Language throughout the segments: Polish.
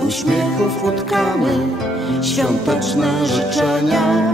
uśmiechów utkamy świąteczne życzenia.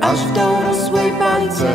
Aż w dorosłej bajce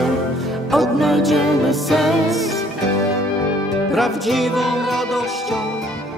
odnajdziemy sens. prawdziwą radością.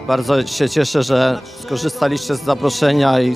Bardzo się cieszę, że skorzystaliście z zaproszenia i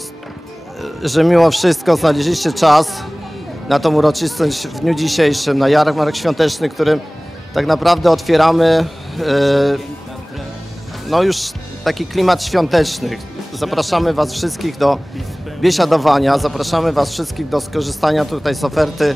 że mimo wszystko znaleźliście czas na tą uroczystość w dniu dzisiejszym, na jarmark świąteczny, którym tak naprawdę otwieramy e, no już taki klimat świąteczny. Zapraszamy Was wszystkich do biesiadowania, zapraszamy Was wszystkich do skorzystania tutaj z oferty,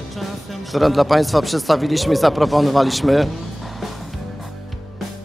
którą dla Państwa przedstawiliśmy i zaproponowaliśmy.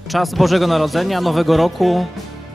Czas Bożego Narodzenia, Nowego Roku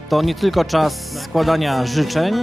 to nie tylko czas składania życzeń,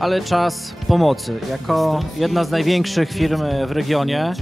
ale czas pomocy. Jako jedna z największych firm w regionie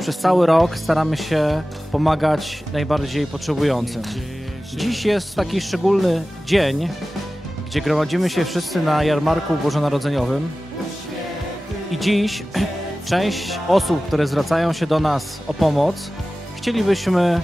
przez cały rok staramy się pomagać najbardziej potrzebującym. Dziś jest taki szczególny dzień, gdzie gromadzimy się wszyscy na jarmarku bożonarodzeniowym. I dziś część osób, które zwracają się do nas o pomoc, chcielibyśmy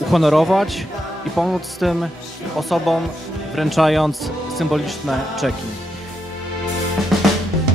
uhonorować i pomóc tym osobom, wręczając symboliczne czeki.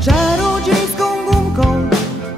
Czarodziejską gumką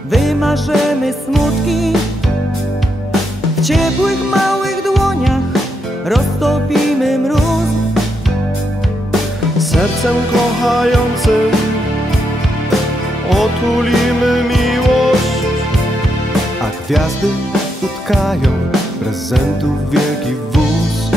wymarzemy smutki W ciepłych małych roztopimy mróz Sercem kochającym otulimy miłość. A gwiazdy utkają prezentów wielki wóz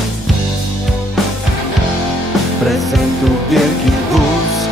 Prezentów wielki wóz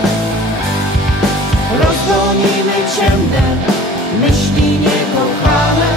Rozgonimy ciemne myśli niekochane.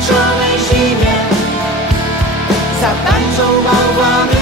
Rozestrzanej zimie zatańczą bałwany.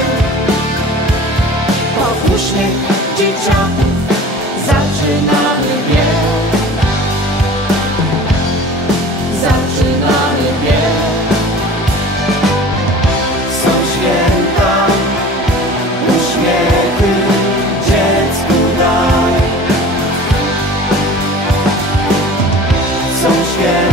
Po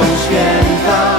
są święta,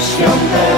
świąteczne.